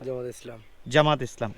জামাত ইসলাম। জামাত ইসলাম।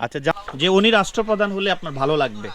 আচ্ছা যে উনি রাষ্ট্রপ্রধান হলে আপনার ভালো লাগবে?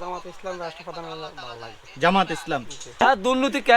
জামাত ইসলাম রাষ্ট্রপ্রধান হলে ভালো লাগে জামাত ইসলাম। হ্যাঁ দুর্নীতি কে?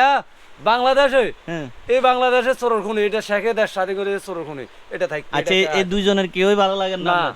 বাংলাদেশে? হ্যাঁ। এই বাংলাদেশে চোরর খুনি এটা শেখে দেশ স্বাধীন করে চোরর খুনি এটা থাকি আচ্ছা এই- দুইজনের কেউই ভালো লাগে না না।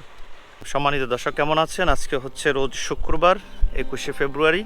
সম্মানিত দর্শক কেমন আছেন? আজকে হচ্ছে রোজ শুক্রবার একুশে ফেব্রুয়ারি।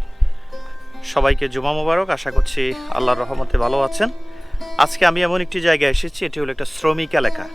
সবাইকে জুমা মোবারক আশা করছি আল্লাহর রহমতে ভালো আছেন। আজকে আমি এমন একটি জায়গায় এসেছি এটি হলো একটা শ্রমিক এলাকা।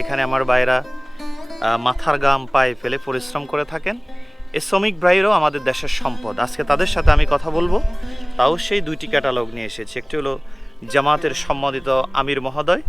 এখানে আমার ভাইরা মাথার গাম পায়ে ফেলে পরিশ্রম করে থাকেন। এই শ্রমিক ভাইরাও আমাদের দেশের সম্পদ। আজকে তাদের সাথে আমি কথা বলব। তাও সেই দুইটি ক্যাটালগ নিয়ে এসেছি। একটি হলো জামাতের সম্মানিত আমির মহোদয়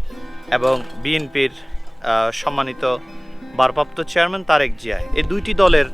এবং বিএনপির সম্মানিত ভারপ্রাপ্ত চেয়ারম্যান তারেক জিয়া। এই দুইটি দলের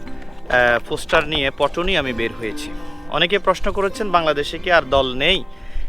পোস্টার নিয়ে পটনি আমি বের হয়েছি। অনেকে প্রশ্ন করেছেন, বাংলাদেশে কি আর দল নেই?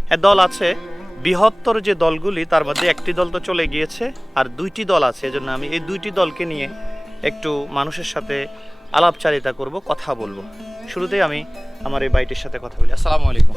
হ্যাঁ দল আছে। বৃহত্তর যে দলগুলি তার মধ্যে একটি দল তো চলে গিয়েছে আর দুইটি দল আছে এজন্য আমি এই দুইটি দলকে নিয়ে একটু মানুষের সাথে আলাপচারিতা করব কথা বলব। শুরুতেই আমি আমার এই বাইটির সাথে কথা বলি। আসসালামু আলাইকুম।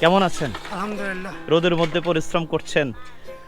কেমন আছেন? আলহামদুলিল্লাহ। রোদের মধ্যে পরিশ্রম করছেন।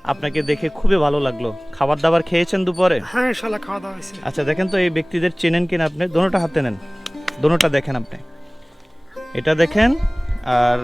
আপনাকে দেখে খুবই ভালো লাগল। খাবার দাবার খেয়েছেন দুপুরে? হ্যাঁ ইনশাল্লাহ খাওয়া দাওয়া হয়েছে। আচ্ছা দেখেন তো এই ব্যক্তিদের চেনেন কিনা আপনি? দোনোটা হাতে নেন। দোনোটা দেখেন আপনি। এটা দেখেন আর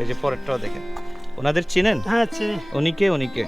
এই যে পরেরটাও দেখেন। ওনাদের চিনেন? হ্যাঁ চিনি। উনি কে উনি কে?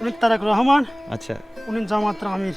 উনি তারেক রহমান। আচ্ছা। উনি জামাত আমির।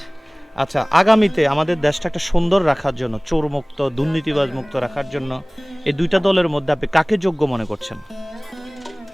আচ্ছা আগামীতে আমাদের দেশটা একটা সুন্দর রাখার জন্য চোর মুক্ত দুর্নীতিবাজ মুক্ত রাখার জন্য এই দুইটা দলের মধ্যে আপনি কাকে যোগ্য মনে করছেন?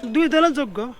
দুই দলের যোগ্য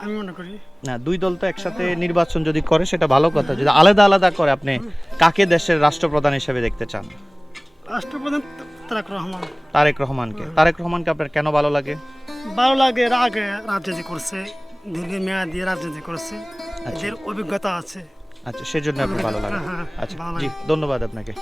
আমি মনে করি। না দুই দল তো একসাথে নির্বাচন যদি করে সেটা ভালো কথা। যদি আলাদা আলাদা করে আপনি কাকে দেশের রাষ্ট্রপ্রধান হিসেবে দেখতে চান? রাষ্ট্রপ্রধান তারেক রহমান। তারেক রহমানকে। তারেক রহমানকে আপনার কেন ভালো লাগে? ভালো লাগে এর আগে রাজনীতি করছে দীর্ঘ মেয়াদ রাজনীতি করছে। এদের অভিজ্ঞতা আছে। আচ্ছা সেজন্য আপনার ভালো লাগে। হ্যাঁ, হ্যাঁ, আচ্ছা জি ধন্যবাদ আপনাকে।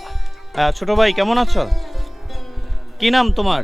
ছোট ভাই কেমন আছো? কি নাম তোমার?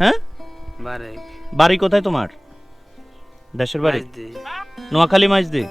হ্যাঁ? বাড়ি কোথায় তোমার? দেশের বাড়ি? নোয়াখালী মাইজদি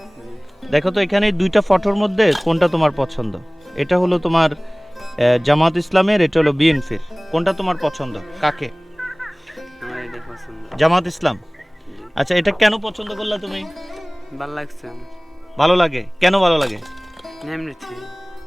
দেখো তো এখানে দুইটা ফটোর মধ্যে কোনটা তোমার পছন্দ? এটা হলো তোমার জামাত ইসলামের এটা হলো বিএনপির। কোনটা তোমার পছন্দ? কাকে? জামাত ইসলাম। আচ্ছা এটা কেন পছন্দ করলা তুমি? ভালো লাগছে ভালো লাগে? কেন ভালো লাগে?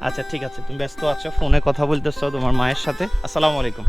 আচ্ছা ঠিক আছে তুমি ব্যস্ত আছো ফোনে কথা বলতেছো তোমার মায়ের সাথে। আসসালামু আলাইকুম।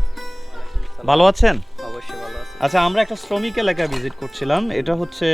ভালো আছেন? অবশ্যই ভালো আছে। আচ্ছা আমরা একটা শ্রমিক এলাকায় ভিজিট করছিলাম। এটা হচ্ছে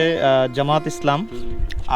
জামাত ইসলাম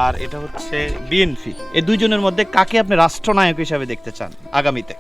আর এটা হচ্ছে বিএনপি। এই দুইজনের মধ্যে কাকে আপনি রাষ্ট্রনায়ক হিসাবে দেখতে চান আগামীতে?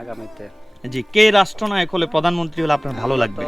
আগামীতে। জি কে রাষ্ট্রনায়ক হলে প্রধানমন্ত্রী হলে আপনার ভালো লাগবে?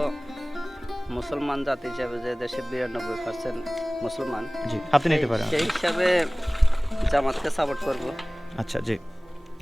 মুসলমান জাতি হিসাবে যে দেশে বিরানব্বই পার্সেন্ট মুসলমান জি হাতে নিতে পারেন। সেই হিসাবে জামাতকে সাপোর্ট করব। আচ্ছা জি।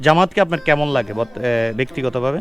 জামাতকে আপনার কেমন লাগে ব্যক্তিগতভাবে?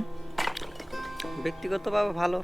ব্যক্তিগতভাবে ভালো।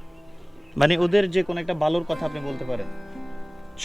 মানে ওদের যে কোনো একটা ভালোর কথা আপনি বলতে পারেন।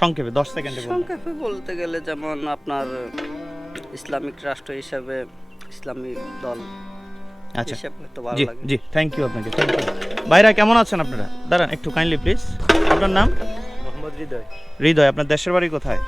সংক্ষেপে দশ সেকেন্ডে সংক্ষেপে বলতে গেলে যেমন আপনার ইসলামিক রাষ্ট্র হিসাবে ইসলামিক দল আচ্ছা। জি লাগে। জি থ্যাংক ইউ আপনাকে থ্যাংক ইউ ভাইরা কেমন আছেন আপনারা? দাঁড়ান একটু কাইন্ডলি প্লিজ আপনার নাম? মোহাম্মদ হৃদয়। হৃদয় আপনার দেশের বাড়ি কোথায়?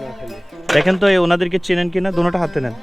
নোয়াখালী। দেখেন তো এই ওনাদেরকে চেনেন কিনা? দুটোটা হাতে নেন।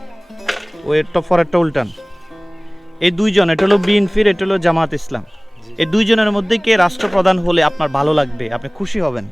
ও একটা ফরেরটা উল্টান। এই দুইজন এটা হলো বিএনপির এটা হলো জামাত ইসলাম। এই দুইজনের মধ্যে কে রাষ্ট্রপ্রধান হলে আপনার ভালো লাগবে? আপনি খুশি হবেন?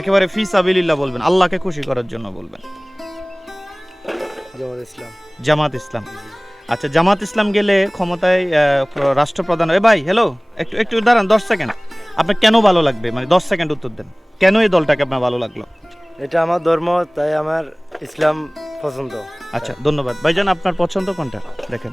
একেবারে ফি সাবিলিল্লাহ বলবেন আল্লাহকে খুশি করার জন্য বলবেন। জামাত ইসলাম। আচ্ছা জামাত ইসলাম গেলে ক্ষমতায় রাষ্ট্রপ্রধান এ ভাই হ্যালো একটু একটু দাঁড়ান দশ সেকেন্ড আপনার কেন ভালো লাগবে? মানে দশ সেকেন্ড উত্তর দেন। কেন এই দলটাকে আপনার ভালো লাগল? এটা আমার ধর্ম তাই আমার ইসলাম পছন্দ। আচ্ছা ধন্যবাদ। ভাইজান আপনার পছন্দ কোনটা? দেখেন।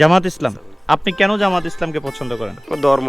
জামাত ইসলাম। আপনি কেন জামাত ইসলামকে পছন্দ করেন? ধর্ম।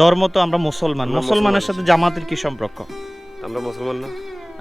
ধর্ম তো আমরা মুসলমান। মুসলমানের সাথে জামাতের কি সম্পর্ক? আমরা মুসলমান না।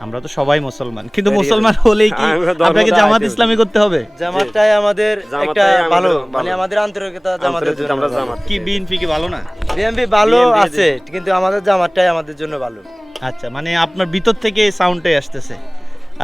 আমরা তো সবাই মুসলমান। কিন্তু মুসলমান হলেই কি আপনাকে জামাত ইসলামী করতে হবে? জামাতটাই আমাদের একটা ভালো। মানে আমাদের আন্তরিকতা জামাতের জন্য আমরা জামাত কি বিএনপি কি ভালো না? বিএনপি ভালো আছে কিন্তু আমাদের জামাতটাই আমাদের জন্য ভালো। আচ্ছা মানে আপনার ভিতর থেকে সাউন্ডটাই আসতেছে।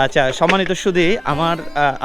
আচ্ছা সম্মানিত সুদী আমার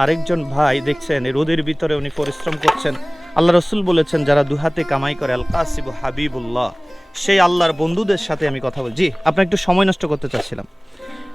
আরেকজন ভাই দেখছেন রোদের ভিতরে উনি পরিশ্রম করছেন। আল্লাহ রসুল বলেছেন যারা দুহাতে কামাই করে আল কাসিব হাবিবুল্লাহ সেই আল্লাহর বন্ধুদের সাথে আমি কথা বলছি জি আপনার একটু সময় নষ্ট করতে চাচ্ছিলাম।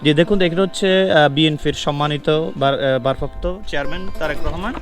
জি দেখুন এখানে হচ্ছে বিএনপির সম্মানিত ভারপ্রাপ্ত চেয়ারম্যান তারেক রহমান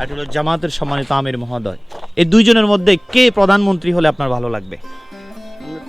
আর হলো জামাতের সম্মানিত আমির মহোদয়। এই দুইজনের মধ্যে কে প্রধানমন্ত্রী হলে আপনার ভালো লাগবে?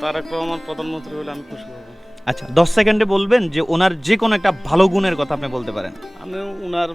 তারেক রহমান প্রধানমন্ত্রী হলে আমি খুশি হব। আচ্ছা দশ সেকেন্ডে বলবেন যে ওনার যে কোনো একটা ভালো গুণের কথা আপনি বলতে পারেন। আমি ওনার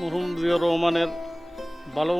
মরহুম জিয়া রহমানের ভালো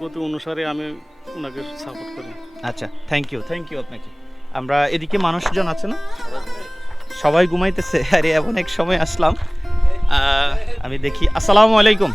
গতি অনুসারে আমি ওনাকে সাপোর্ট করি। আচ্ছা থ্যাংক ইউ থ্যাংক ইউ আপনাকে। আমরা এদিকে মানুষজন আছে না? সবাই ঘুমাইতেছে। আরে এমন এক সময় আসলাম। আমি দেখি আসসালামু আলাইকুম।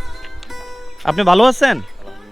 আপনি ভালো আছেন?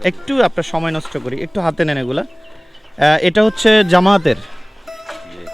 একটু আপনার সময় নষ্ট করি একটু হাতে নেন এগুলা। এটা হচ্ছে জামায়াতের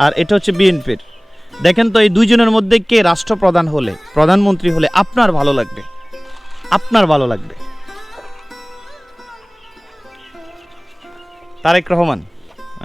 আর এটা হচ্ছে বিএনপির। দেখেন তো এই দুইজনের মধ্যে কে রাষ্ট্রপ্রধান হলে প্রধানমন্ত্রী হলে আপনার ভালো লাগবে? আপনার ভালো লাগবে? তারেক রহমান।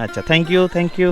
আচ্ছা থ্যাংক ইউ থ্যাংক ইউ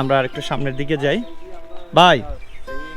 আমরা আর একটু সামনের দিকে যাই। ভাই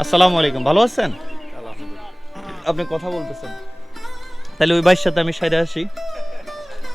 আসসালামু আলাইকুম। ভালো আছেন? আপনি কথা বলতেছেন। তাহলে ওই ভাইয়ের সাথে আমি সাইডে আসি।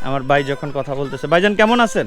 আমার ভাই যখন কথা বলতেছে ভাইজান কেমন আছেন?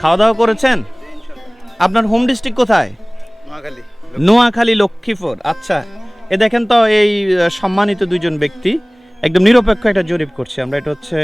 খাওয়া দাওয়া করেছেন? আপনার হোম ডিস্ট্রিক্ট কোথায়? নোয়াখালী। লক্ষ্মীপুর। আচ্ছা এ দেখেন তো এই সম্মানিত দুইজন ব্যক্তি একদম নিরপেক্ষ একটা জরিপ করছে। আমরা এটা হচ্ছে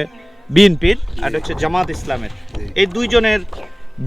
বিএনপির আর এটা হচ্ছে জামাত ইসলামের। এই দুইজনের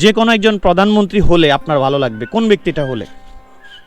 যে কোনো একজন প্রধানমন্ত্রী হলে আপনার ভালো লাগবে। কোন ব্যক্তিটা হলে?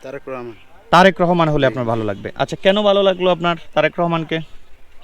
তারেক রহমান। তারেক রহমান হলে আপনার ভালো লাগবে। আচ্ছা কেন ভালো লাগল আপনার তারেক রহমানকে?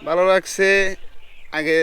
ভালো লাগছে আগে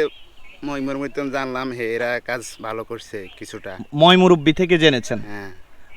মহিমর মতন জানলাম হে এরা কাজ ভালো করছে কিছুটা। ময় মুরব্বী থেকে জেনেছেন? হ্যাঁ।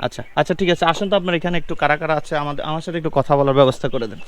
আচ্ছা আচ্ছা ঠিক আছে আসেন তো আপনার এখানে একটু কারা কারা আছে আমাদের আমার সাথে একটু কথা বলার ব্যবস্থা করে দেন।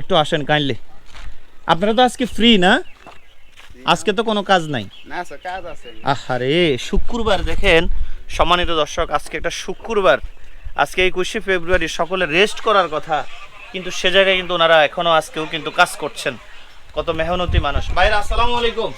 একটু আসেন কাইন্ডলি। আপনারা তো আজকে ফ্রি না। আজকে তো কোনো কাজ নাই। না স্যার কাজ আছে। আহারে শুক্রবার দেখেন সম্মানিত দর্শক আজকে একটা শুক্রবার। আজকে একুশে ফেব্রুয়ারি সকলে রেস্ট করার কথা, কিন্তু সে জায়গায় কিন্তু ওনারা এখনও আজকেও কিন্তু কাজ করছেন। কত মেহনতি মানুষ। ভাইরা, আসসালামু আলাইকুম।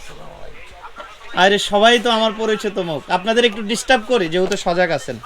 আরে, সবাই তো আমার পরিচিত মুখ। আপনাদের একটু ডিস্টার্ব করি, যেহেতু সজাগ আছেন।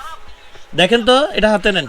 দেখেন তো, এটা হাতে নেন।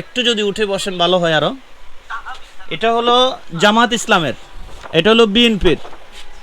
একটু যদি উঠে বসেন, ভালো হয় আরও। এটা হলো জামাত ইসলামের। এটা হলো বিএনপির।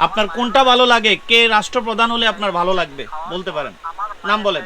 আপনার কোনটা ভালো লাগে? কে রাষ্ট্রপ্রধান হলে আপনার ভালো লাগবে? বলতে পারেন। নাম বলেন।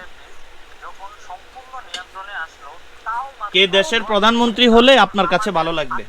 কে দেশের প্রধানমন্ত্রী হলে আপনার কাছে ভালো লাগবে?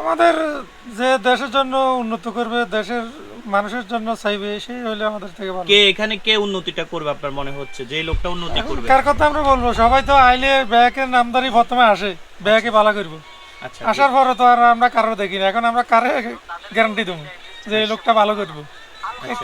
আমাদের যে দেশের জন্য উন্নত করবে দেশের মানুষের জন্য চাইবে সেই হইলে আমাদের থেকে ভালো। কে এখানে কে উন্নতিটা করবে আপনার মনে হচ্ছে? যে লোকটা উন্নতি করবে। কার কথা আমরা বলব? সবাই তো আইলে ব্যাকের নামদারি প্রথমে আসে ব্যাকে ভালো করব। আচ্ছা আসার পরে তো আর আমরা কারও দেখি না। এখন আমরা কারে গ্যারান্টি দেবো? যে এই লোকটা ভালো করব।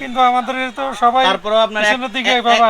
কিন্তু আমাদের তো সবাই তারপরেও আচ্ছা। আপনার দিকে এভাবে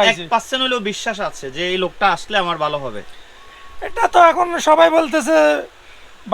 হলেও বিশ্বাস আছে যে এই লোকটা আসলে আমার ভালো হবে। এটা তো এখন সবাই বলতেছে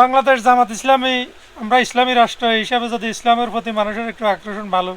বাংলাদেশ জামাত ইসলামী আমরা ইসলামী রাষ্ট্র হিসাবে যদি ইসলামের প্রতি মানুষের একটু আকর্ষণ ভালো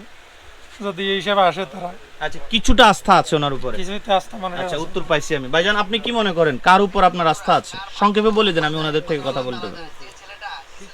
যদি এই হিসাবে আসে তারা। আচ্ছা কিছুটা আস্থা আছে ওনার উপরে? কিছুই তো আস্থা মানুষ আচ্ছা উত্তর পাইছি আমি। ভাইজান আপনি কি মনে করেন কার উপর আপনার আস্থা আছে? সংক্ষেপে বলে দেন আমি ওনাদের থেকে কথা বলতে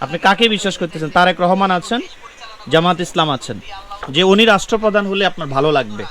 আপনি কাকে বিশ্বাস করতেছেন? তারেক রহমান আছেন জামাত ইসলাম আছেন যে উনি রাষ্ট্রপ্রধান হলে আপনার ভালো লাগবে?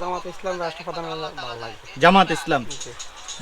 জামাত ইসলাম রাষ্ট্রপ্রধান ভালো লাগে জামাত ইসলাম।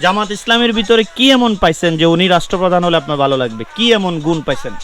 জামাত ইসলামের ভিতরে কি এমন পাইছেন যে উনি রাষ্ট্রপ্রধান হলে আপনার ভালো লাগবে? কি এমন গুণ পাইছেন?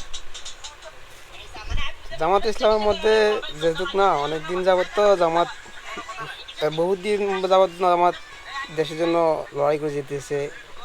জামাত ইসলামের মধ্যে যেহেতু না অনেক দিন যাবত তো জামাত বহুত দিন যাবত জামাত দেশের জন্য লড়াই করে যেতেছে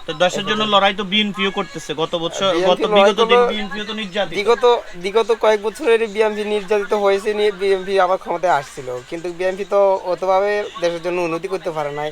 তো দেশের জন্য লড়াই তো বিএনপিও করতেছে। গত বছর গত বিগত দিন বিএনপিও তো নির্যাতিত। বিগত বিগত কয়েক বছরের বিএমপি নির্যাতিত হয়েছে নিয়ে বিএমপি আবার ক্ষমতায় আসছিল। কিন্তু বিএমপি তো অতভাবে দেশের জন্য উন্নতি করতে পারে নাই।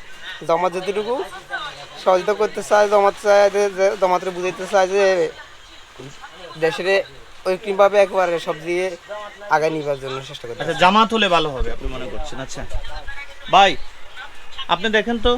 জামাত যতটুকু সহযোগিতা করতে চায় জামাত চায় যে- বুঝাইতে চায় যে দেশের ঐক্যভাবে একবারে সব দিয়ে আগায় নিবার জন্য চেষ্টা করতে আচ্ছা জামাত হলে ভালো হবে আপনি মনে করছেন? আচ্ছা। ভাই আপনি দেখেন তো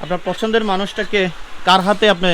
আপনার পছন্দের মানুষটাকে কার হাতে আপনি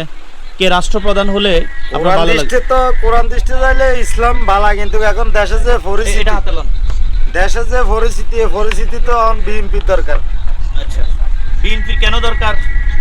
কে রাষ্ট্রপ্রধান হলে আপনার ভালো দৃষ্টি তো কোরআন দৃষ্টি চাইলে ইসলাম ভালা কিন্তু এখন দেশে যে পরিস্থিতি এটা হাতে লন। দেশে যে পরিস্থিতি এই পরিস্থিতি তো এখন বিএনপির দরকার। আচ্ছা। বিএনপির কেন দরকার?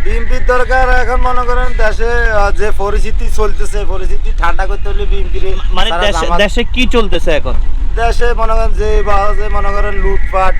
বিএনপির দরকার এখন মনে করেন দেশে যে পরিস্থিতি চলতেছে পরিস্থিতি ঠান্ডা করতে হলে বিএনপির মানে দেশে দেশে কি চলতেছে এখন? দেশে মনে করেন যে বা যে মনে করেন লুটপাট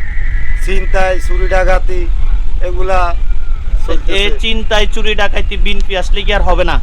ছিনতাই চুরি ডাকাতি এগুলা এ চিন্তায় চুরি ডাকাইতি বিএনপি আসলে কি আর হবে না?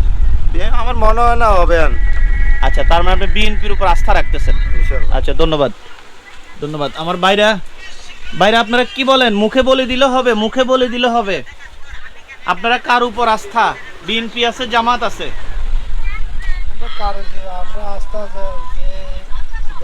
আমার মনে হয় না হবে আচ্ছা তার মানে আপনি বিএনপির উপর আস্থা রাখতেছেন? আচ্ছা ধন্যবাদ। ধন্যবাদ। আমার বাইরা বাইরে আপনারা কি বলেন? মুখে বলে দিলে হবে মুখে বলে দিলে হবে। আপনারা কার উপর আস্থা? বিএনপি আছে জামাত আছে?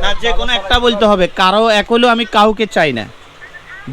না যে কোনো একটা বলতে হবে। কারও এক হলেও আমি কাউকে চাই না।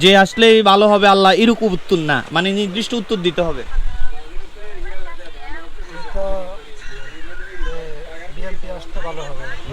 যে আসলেই ভালো হবে আল্লাহ এরকম উত্তর না মানে নির্দিষ্ট উত্তর দিতে হবে।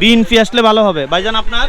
বিএনপি আসলে ভালো হবে। ভাইজান আপনার?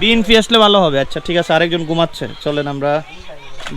বিএনপি আসলে ভালো হবে। আচ্ছা ঠিক আছে, আরেকজন ঘুমাচ্ছে। চলেন আমরা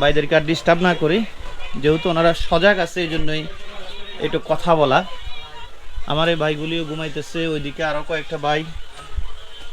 ভাইদেরকে আর ডিস্টার্ব না করি। যেহেতু ওনারা সজাগ আছে, এই জন্যই একটু কথা বলা। আমার এই ভাইগুলিও ঘুমাইতেছে, ওইদিকে আরও কয়েকটা ভাই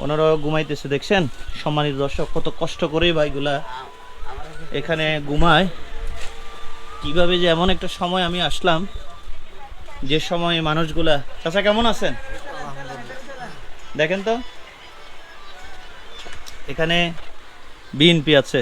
ওনারাও ঘুমাইতেছে দেখছেন? সম্মানিত দর্শক কত কষ্ট করেই ভাইগুলা এখানে ঘুমায়। কীভাবে যে এমন একটা সময় আমি আসলাম যে সময় মানুষগুলা চাচা কেমন আছেন? দেখেন তো। এখানে বিএনপি আছে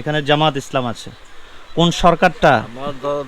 এখানে জামাত ইসলাম আছে। কোন সরকারটা?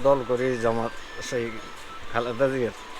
দল করি জামাত সেই খালেদা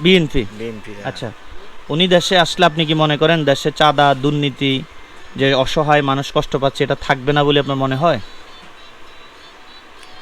বিএনপি? বিএনপি আচ্ছা। উনি দেশে আসলে আপনি কি মনে করেন দেশে চাঁদা দুর্নীতি যে অসহায় মানুষ কষ্ট পাচ্ছে এটা থাকবে না বলে আপনার মনে হয়?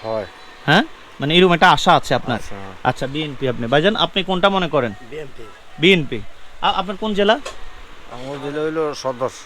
হয়। হ্যাঁ? মানে এরকম একটা আশা আছে আপনার? আচ্ছা। আচ্ছা বিএনপি আপনি। ভাইজান আপনি কোনটা মনে করেন? বিএনপি বিএনপি আপনার কোন জেলা? আমার দিলে হইল সদস্য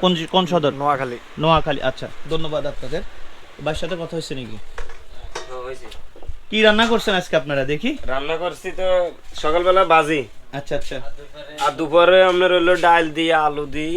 কোন কোন সদর? নোয়াখালী। নোয়াখালী আচ্ছা ধন্যবাদ আপনাদের। ভাইয়ের সাথে কথা হয়েছে নাকি? কি রান্না করছেন আজকে আপনারা দেখি? রান্না করছি তো সকালবেলা বাজি আচ্ছা আচ্ছা। আর দুপুরে আপনার হলো ডাল দিয়ে আলু দিই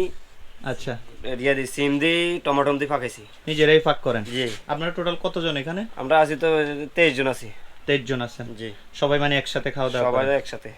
আচ্ছা। এরিয়া দিই সিম দিই টমেটো পাকাইছি। নিজেরাই ফাঁক করেন? জি। আপনারা টোটাল কতজন এখানে? আমরা আছি তো তেইশ জন আছি। তেইশ জন আছেন? জি। সবাই মানে একসাথে খাওয়া দাওয়া সবাই একসাথে।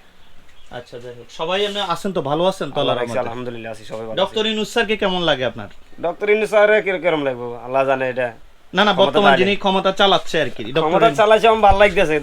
আচ্ছা যাই হোক। সবাই এমনি আছেন তো ভালো আছেন তো আল্লাহ আল্লাহর রহমতে? আলহামদুলিল্লাহ আছি সবাই ভালো ডক্টর ইনুস স্যারকে কেমন লাগে আপনার? ডক্টর ইনু স্যার কীরকম লাগবো? আল্লাহ জানে এটা। না না ক্ষমতা বর্তমান যিনি ক্ষমতা চালাচ্ছে আর কি ক্ষমতা চালাইছে আমার ভালো লাগতেছে।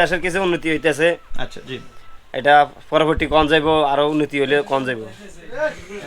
দেশের কিছু উন্নতি হইতেছে। আচ্ছা জি। এটা পরবর্তী কন যাইব আরও উন্নতি হইলে কন যাইব?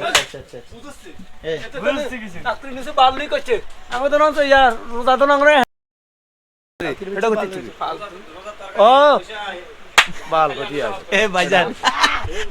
আচ্ছা আচ্ছা ইয়া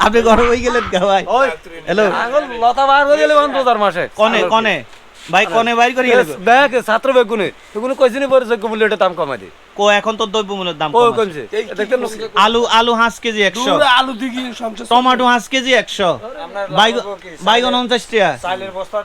আপনি গরম হয়ে গেলেন হ্যালো লতা বার হয়ে গেলে রোজার মাসে। কনে কনে? ভাই কনে বাইর করি ব্যাগ ছাত্র ব্যাগ কোনে? কোনে কইছিনি পরে যোগ্য মূল্য এটা দাম কমাই দে? কো এখন তো দ্রব্য মূল্যের দাম কমাই কম। কমছে। দেখতে আলু আলু হাঁস কেজি একশো। আলু দিগি সংসার টমেটো হাঁস কেজি একশো। বাইগন বাইগন উনচাশ টাকা। চালের বস্তা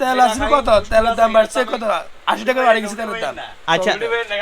তেল আছে কত? তেলের দাম বাড়ছে কত? আশি টাকা বাড়ি গেছে তেলের দাম। আচ্ছা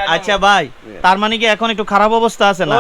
আচ্ছা ভাই তার মানে কি এখন একটু খারাপ অবস্থা আছে না?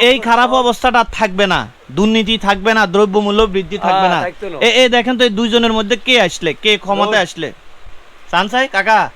এই খারাপ অবস্থাটা থাকবে না। দুর্নীতি থাকবে না দ্রব্যমূল্য বৃদ্ধি থাকবে না। হ্যাঁ। এ এ দেখেন তো এই দুইজনের মধ্যে কে আসলে কে ক্ষমতায় আসলে? সানসাই কাকা?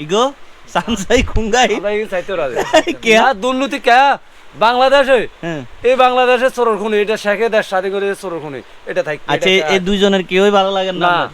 ইগো সানসাই খুঙ্গাই। কে? দুর্নীতি কে? বাংলাদেশে? হ্যাঁ। এই বাংলাদেশে চোরের খুনি এটা শেখে দেশ স্বাধীন করে চোরের খুনি। এটা থাক আচ্ছা এই- দুইজনের কেউই ভালো লাগে না?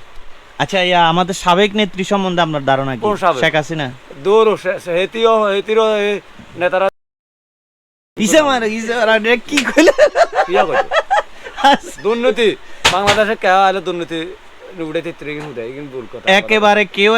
আচ্ছা ইয়া আমাদের সাবেক নেত্রী সম্বন্ধে আপনার ধারণা কি? শেখ হাসিনা? দূর হেতিও হেতিরও নেতারা ইসে মারে ইসে মারে কি কইলে ইয়া করে দুর্নীতি বাংলাদেশে কে আইলে দুর্নীতি উড়ে তিত্রে কিন্তু দেয় কিন্তু ভুল কথা। একেবারে কেউ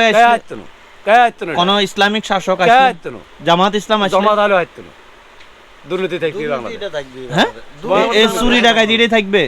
না? কোন ইসলামিক শাসক না? জামাত ইসলাম আসলে জমা দালে আইতো না। দুর্নীতি থাকবে বাংলাদেশ। হ্যাঁ? এ- এ চুরি ডাকাতিটাই থাকবে?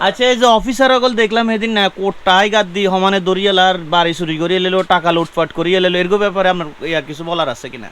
আচ্ছা এই যে অফিসার অকল দেখলাম সেদিন না কোটাই গাদ দি সমানে দরিয়ালার বাড়ি চুরি করিয়ে লেলো টাকা লুটপাট করিয়ে লেলো এরকম ব্যাপারে আমার ইয়া কিছু বলার আছে কিনা?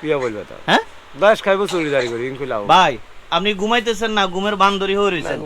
কিয়া বলবে তা হ্যাঁ? দেশ খাইবো চুরি দাঁড়ি করি ভাই আপনি ঘুমাইতেছেন না ঘুমের বান্দরি হয়ে রয়েছেন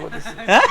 হ্যাঁ?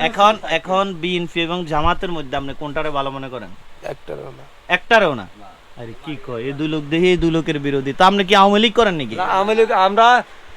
এখন এখন বিএনপি এবং জামাতের মধ্যে আপনি কোনটারে ভালো মনে করেন? একটারেও না? আরে কি কয়? এই দুই লোক দেখি এই দুই লোকের বিরোধী। তা আপনি কি আওয়ামী লীগ করেন নাকি? না আমি লীগ আমরা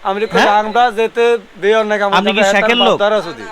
আমি লীগ হ্যাঁ? আমরা যেতে আমরা আপনি কি শেখের লোক? শুধু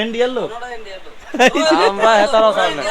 এনডিএর লোক। আমরা হেতারাও ছাড় নাই।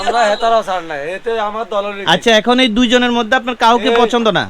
আমরা হেতারাও ছাড় নাই। এতে আমার দলের আচ্ছা এখন এই দুইজনের মধ্যে আপনার কাউকে পছন্দ না?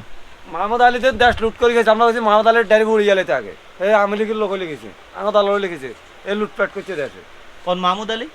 মাহমুদ আলীদের দেশ লুট করে গেছে। আমরা বলছি মাহমুদ আলীর ডাইরেক্ট উড়িয়ে গেলে আগে। এই আমি লীগের লোক লিখেছে আমার দলের লিখেছে এই লুটপাট করছে দেশে। কোন মাহমুদ আলী?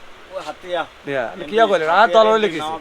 কিয়া বলে আর দলের লিখেছে।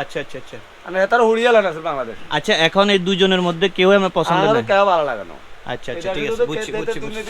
আচ্ছা আচ্ছা আচ্ছা। মানে হেতারা উড়িয়ে গেলেন আসলে বাংলাদেশ। আচ্ছা এখন এই দুইজনের মধ্যে কেউ আমার পছন্দ না কে ভালো লাগে না? আচ্ছা আচ্ছা ঠিক আছে বুঝছি বুঝছি বুঝছি।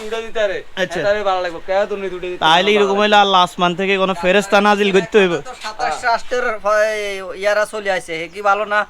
আচ্ছা। আচ্ছা ভালো লাগবে কে দুর্নীতি উঠে দিতে তাইলে এরকম হইলে আল্লাহ আসমান থেকে কোনো ফেরেস্তা নাজিল করতে হইব। সাতাশ রাষ্ট্রের হয় ইয়ারা চলে আসে হে কি ভালো না?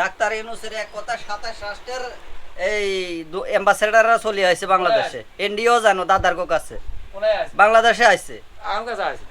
ডাক্তার ইউনুসের এক কথা সাতাশ রাষ্ট্রের এই অ্যাম্বাসেডাররা চলে আসে বাংলাদেশে। এনডিও জানো দাদার কোক আছে বাংলাদেশে আইছে। আমার কাছে আছে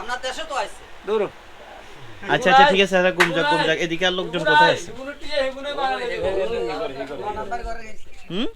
আপনার দেশে তো আইছে। দূর আচ্ছা আচ্ছা ঠিক আছে আচ্ছা, ঘুম যাক ঘুম যাক। এদিকে আর লোকজন কোথায় আছে? হুম?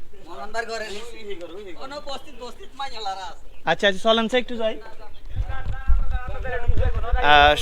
আচ্ছা আচ্ছা চলেন স্যার একটু যাই।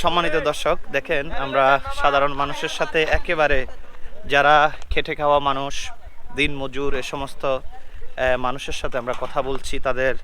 সম্মানিত দর্শক দেখেন আমরা সাধারণ মানুষের সাথে একেবারে যারা খেটে খাওয়া মানুষ দিন মজুর এ সমস্ত মানুষের সাথে আমরা কথা বলছি, তাদের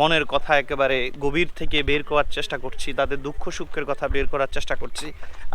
মনের কথা একেবারে গভীর থেকে বের করার চেষ্টা করছি, তাদের দুঃখ সুখের কথা বের করার চেষ্টা করছি।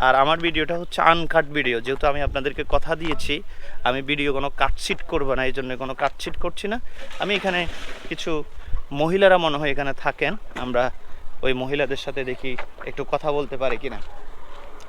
আর আমার ভিডিওটা হচ্ছে আনকাট ভিডিও, যেহেতু আমি আপনাদেরকে কথা দিয়েছি, আমি ভিডিও কোনো কাটছিট করব না, এই জন্য কোনো কাটছিট করছি না। আমি এখানে কিছু মহিলারা মনে হয় এখানে থাকেন, আমরা ওই মহিলাদের সাথে দেখি একটু কথা বলতে পারি কিনা।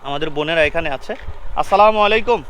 আমাদের বোনেরা এখানে আছে। আসসালামু আলাইকুম।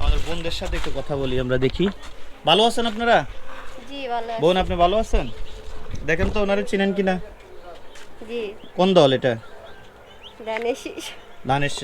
আমাদের বোনদের সাথে একটু কথা বলি, আমরা দেখি। ভালো আছেন আপনারা? জি ভালো বোন আপনি ভালো আছেন? দেখেন তো ওনারা চিনেন কিনা? জি। কোন দল এটা? দানেশ। শীষ।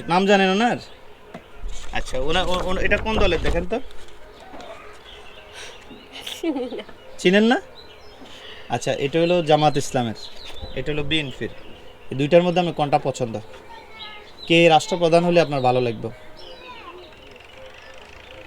নাম জানেন ওনার? আচ্ছা ওনা এটা কোন দলের? দেখেন তো। চিনেন না? আচ্ছা এটা হলো জামাত ইসলামের। এটা হলো বিএনপির। এই দুইটার মধ্যে আমি কোনটা পছন্দ? কে রাষ্ট্রপ্রধান হলে আপনার ভালো লাগবে এদেরকে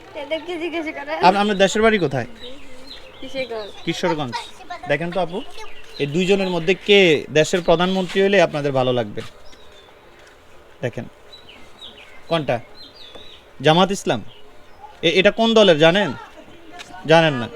জিজ্ঞেস করে আপ- আপনার দেশের বাড়ি কোথায়? কিশোরগঞ্জ। দেখেন তো আপু এই দুইজনের মধ্যে কে দেশের প্রধানমন্ত্রী হলে আপনাদের ভালো লাগবে? দেখেন। কোনটা? জামাত ইসলাম? এটা কোন দলের জানেন? জানেন না।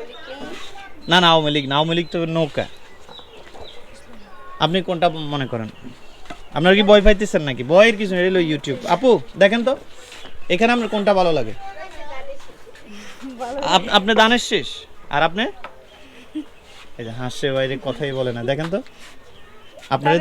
না না আওয়ামী লীগ না আওয়ামী লীগ তো নৌকা। আপনি কোনটা মনে করেন? আপনার কি ভয় পাইতেছেন নাকি? ভয়ের কিছু এলো ইউটিউব আপু দেখেন তো। এখানে আপনার কোনটা ভালো লাগে? আপনি দানের শেষ? আর আপনি? এই যে হাসছে বাইরে কথাই বলে না। দেখেন তো। আপনার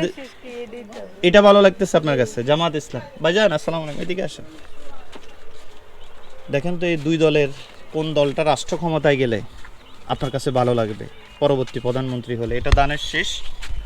এটা ভালো লাগতেছে আপনার কাছে জামাত ইসলাম। ভাইজান আসসালামু আলাইকুম। এদিকে আসেন। দেখেন তো এই দুই দলের কোন দলটা রাষ্ট্র ক্ষমতায় গেলে আপনার কাছে ভালো লাগবে? পরবর্তী প্রধানমন্ত্রী হলে। এটা দানের শেষ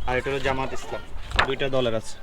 আর এটা হলো জামাত ইসলাম। দুইটা দলের আছে।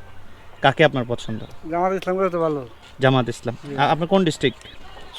কাকে আপনার পছন্দ? জামাত ইসলাম তো ভালো। জামাত ইসলাম। আপনার কোন ডিস্ট্রিক্ট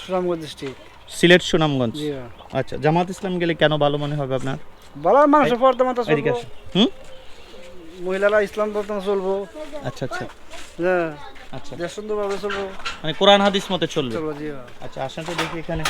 সুনামগঞ্জ ডিস্ট্রিক্ট সিলেট সুনামগঞ্জ। আচ্ছা জামাত ইসলাম গেলে কেন ভালো মনে হবে আপনার? ভালো মানুষের বর্তমান তো এদিকে আসেন। হুম? মহিলারা ইসলাম বর্তমান চলবো। আচ্ছা আচ্ছা। হ্যাঁ। আচ্ছা। দেশ সুন্দরভাবে চলবো। মানে কোরআন হাদিস মতে চলবে? চলবো জি আচ্ছা আসেন তো দেখি এখানে।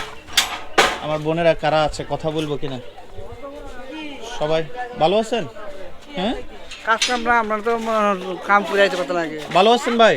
আমার বোনেরা কারা আছে কথা বলব কিনা? সবাই ভালো আছেন? হ্যাঁ? কাজ কাম না আমরা তো কাম করে আইতে কত লাগে ভালো আছেন ভাই?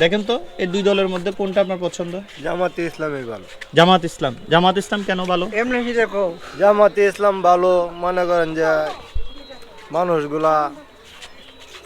দেখেন তো এই দুই দলের মধ্যে কোনটা আপনার পছন্দ? জামাতে ইসলামই ভালো। জামাত ইসলাম। জামাত ইসলাম কেন ভালো? এমনি কি দেখো জামাতে ইসলাম ভালো মনে করেন যে মানুষগুলা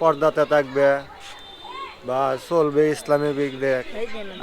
পর্দাতে থাকবে বা চলবে ইসলামী দিয়ে।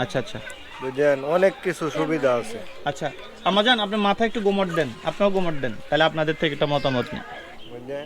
আচ্ছা আচ্ছা। বুঝলেন? অনেক কিছু সুবিধা আছে। আচ্ছা আমাজান আপনি মাথায় একটু গোমট দেন। আপনিও গোমট দেন তাহলে আপনাদের থেকে একটা মতামত নিই। বুঝলেন?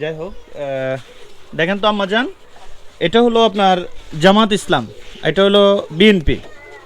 যাই হোক আহ, দেখেন তো আম্মাজান এটা হলো আপনার জামাত ইসলাম এটা হলো বিএনপি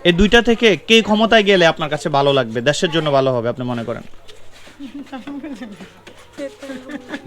এই দুইটা থেকে কে ক্ষমতায় গেলে আপনার কাছে ভালো লাগবে? দেশের জন্য ভালো হবে আপনি মনে করেন?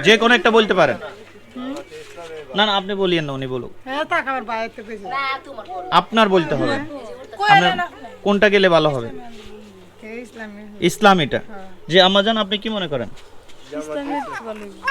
যে কোনো একটা বলতে পারেন। না না আপনি বলিয়েন না উনি বলুক। হ্যাঁ আপনার বলতে হবে। আপনার কোনটা গেলে ভালো হবে? ইসলাম? এটা যে আমাজান আপনি কি মনে করেন?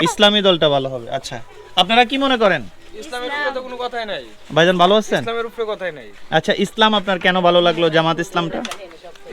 ইসলামী দলটা ভালো হবে আচ্ছা। আপনারা কি মনে করেন? ইসলামের উপরে তো কোনো কথাই নাই। ভাইজান ভালো আছেন? ইসলামের উপরে কথাই নাই। আচ্ছা ইসলাম আপনার কেন ভালো লাগল জামাত ইসলামটা?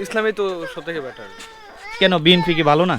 ইসলামই তো সব থেকে বেটার কেন বিএনপি কি ভালো না?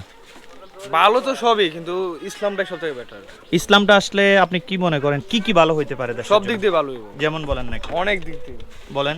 ভালো তো সবই কিন্তু ইসলামটাই সব থেকে বেটার ইসলামটা আসলে আপনি কি মনে করেন কি কি ভালো হইতে পারে সব দিক দিয়ে ভালো যেমন বলেন নাকি। অনেক দিক দিয়ে। বলেন।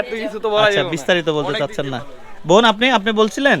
এত কিছু তো বলা আচ্ছা বিস্তারিত বলতে চাচ্ছেন না। বোন আপনি আপনি বলছিলেন?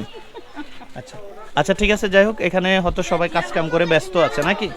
আচ্ছা। আচ্ছা ঠিক আছে যাই হোক এখানে হয়তো সবাই কাজ কাম করে ব্যস্ত আছে নাকি?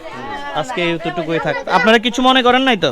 আজকে এতটুকুই থাক। আপনারা কিছু মনে করেন নাই তো?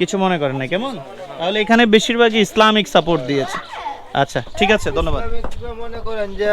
কিছু মনে করেন নাই কেমন? তাহলে এখানে বেশিরভাগই ইসলামিক সাপোর্ট দিয়েছে। আচ্ছা ঠিক আছে ধন্যবাদ। মনে করেন যে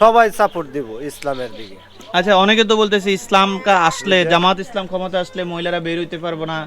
সবাই সাপোর্ট দিব ইসলামের দিকে। আচ্ছা অনেকে তো বলতেছে ইসলামকা আসলে জামাত ইসলাম ক্ষমতা আসলে মহিলারা বের হইতে পারব না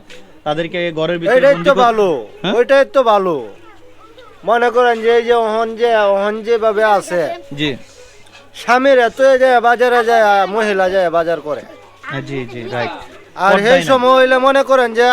তাদেরকে ঘরের ভিতরে এটাই তো ভালো হ্যাঁ? ওইটাই তো ভালো। মনে করেন যে এই যে অহন যে অহন যেভাবে আছে জি। স্বামীর এত যায় বাজারে যায় মহিলা যায় বাজার করে। জি জি রাইট আর সেই সময় হইলে মনে করেন যে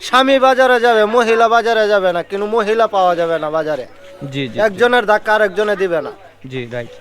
স্বামী বাজারে যাবে মহিলা বাজারে যাবে না কিন্তু মহিলা পাওয়া যাবে না বাজারে। জি জি একজনের ধাক্কা আর একজনে দিবে না। জি রাইট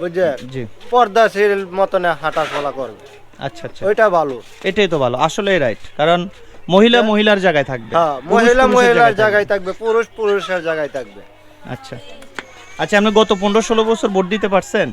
বুঝছেন জি। পর্দাশীল মতনে হাঁটা চলা করবে। আচ্ছা আচ্ছা। ওইটা ভালো। এটাই তো ভালো আসলে রাইট কারণ মহিলা মহিলার জায়গায় থাকবে হ্যাঁ মহিলা মহিলার জায়গায় থাকবে। পুরুষ পুরুষের জায়গায় থাকবে থাকবে। আচ্ছা। আচ্ছা আপনি গত পনেরো ষোলো বছর ভোট দিতে পারছেন?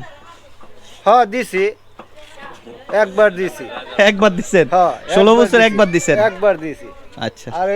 হ্যাঁ দিছি। একবার দিছি। একবার দিচ্ছেন হ্যাঁ ষোলো বছর একবার দিচ্ছেন একবার দিছি। আচ্ছা। আর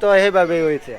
তো এইভাবে হয়েছে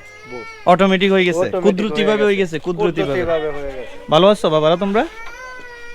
অটোমেটিক হয়ে গেছে? কুদরতি হয়ে ভাবে হয়ে গেছে। গেছে? কুদরতি ভাবে। কুদরতিভাবে হয়ে গেছে। ভালো আছো বাবারা তোমরা?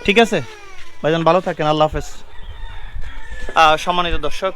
ঠিক আছে? ভাইজান ভালো থাকেন। আল্লাহ হাফেজ। আহ, সম্মানিত দর্শক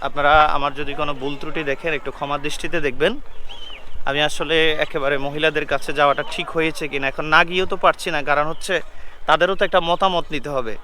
আপনারা আমার যদি কোনো ভুল ত্রুটি দেখেন একটু ক্ষমা দৃষ্টিতে দেখবেন। আমি আসলে একেবারে মহিলাদের কাছে যাওয়াটা ঠিক হয়েছে কিনা এখন না গিয়েও তো পারছি না। কারণ হচ্ছে তাদেরও তো একটা মতামত নিতে হবে।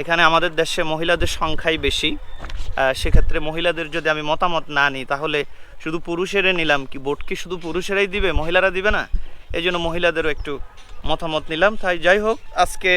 এখানে আমাদের দেশে মহিলাদের সংখ্যাই বেশি। সেক্ষেত্রে মহিলাদের যদি আমি মতামত না নিই, তাহলে শুধু পুরুষেরাই নিলাম কি? ভোট কি শুধু পুরুষেরাই দিবে? মহিলারা দিবে না? এই জন্য মহিলাদেরও একটু মতামত নিলাম। তাই যাই হোক, আজকে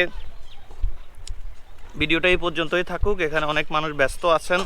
ভিডিওটা এই পর্যন্তই থাকুক। এখানে অনেক মানুষ ব্যস্ত আছেন,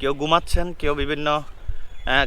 কেউ ঘুমাচ্ছেন, কেউ বিভিন্ন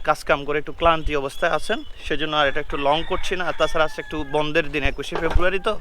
কাজকাম করে একটু ক্লান্তি অবস্থায় আছেন। সেজন্য আর এটা একটু লং করছি না। আর তাছাড়া আজকে একটু বন্ধের দিন, একুশে ফেব্রুয়ারি তো,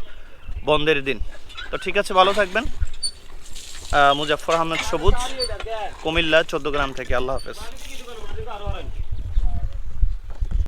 বন্ধের দিন। তো ঠিক আছে, ভালো থাকবেন। মুজাফর আহমেদ সবুজ কুমিল্লা চোদ্দ গ্রাম থেকে। আল্লাহ হাফেজ।